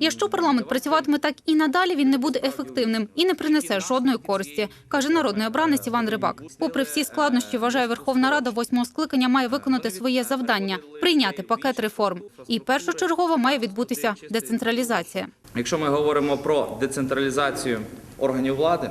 Якщо парламент працюватиме так і надалі, він не буде ефективним і не принесе жодної користі, каже народний обранець Іван Рибак. Попри всі складнощі, вважає Верховна Рада восьмого скликання має виконати своє завдання прийняти пакет реформ. І першочергово має відбутися децентралізація. Якщо ми говоримо про децентралізацію органів влади,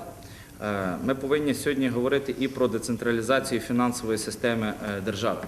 е, ми повинні сьогодні говорити і про децентралізацію фінансової системи е, держави.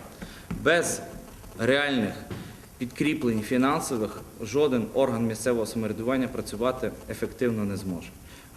Без реальних підкріплень фінансових жоден орган місцевого самоврядування працювати ефективно не зможе.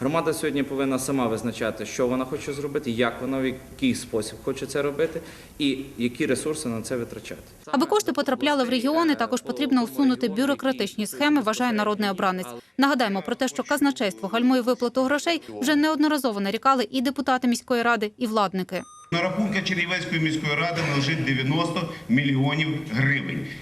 Громада сьогодні повинна сама визначати, що вона хоче зробити, як вона в який спосіб хоче це робити, і які ресурси на це витрачати. Аби кошти потрапляли в регіони, також потрібно усунути бюрократичні схеми, вважає народний обранець. Нагадаємо про те, що казначейство гальмує виплату грошей вже неодноразово нарікали і депутати міської ради, і владники. На рахунках Чернівецької міської ради лежить 90 мільйонів гривень,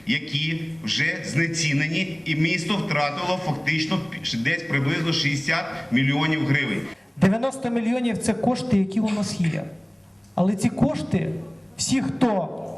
які вже знецінені, і місто втратило фактично десь приблизно 60 мільйонів гривень. 90 мільйонів це кошти, які у нас є. Але ці кошти, всі, хто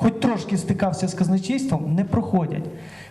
хоч трошки стикався з казначейством, не проходять.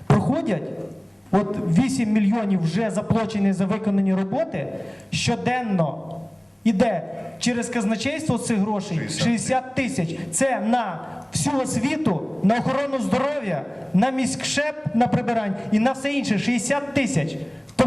Проходять, от 8 мільйонів вже заплачені за виконані роботи, щоденно іде через казначейство цих грошей 60 тисяч. Це на всю освіту, на охорону здоров'я, на міськшеп на прибирання і на все інше 60 тисяч.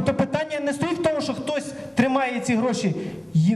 Тобто питання не стоїть в тому, що хтось тримає ці гроші,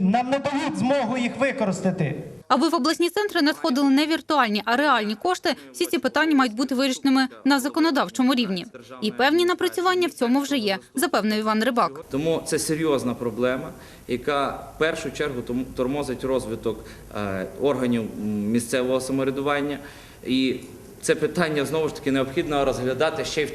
нам не дають змогу їх використати. Аби в обласні центри надходили не віртуальні, а реальні кошти, всі ці питання мають бути вирішеними на законодавчому рівні. І певні напрацювання в цьому вже є, запевнив Іван Рибак. Тому це серйозна проблема, яка в першу чергу тормозить розвиток е, органів місцевого самоврядування. І це питання знову ж таки необхідно розглядати ще й в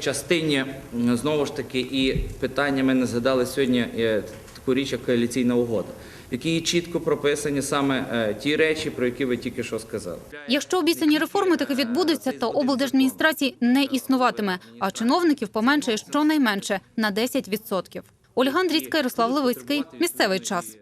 частині знову ж таки і питання ми не згадали сьогодні е, таку річ, як коаліційна угода, в якій чітко прописані саме е, ті речі, про які ви тільки що сказали. Якщо обіцяні реформи таки відбудуться, то облдержадміністрацій не існуватиме, а чиновників поменшає щонайменше на 10%. Ольга Андрійська, Ярослав Левицький. Місцевий час.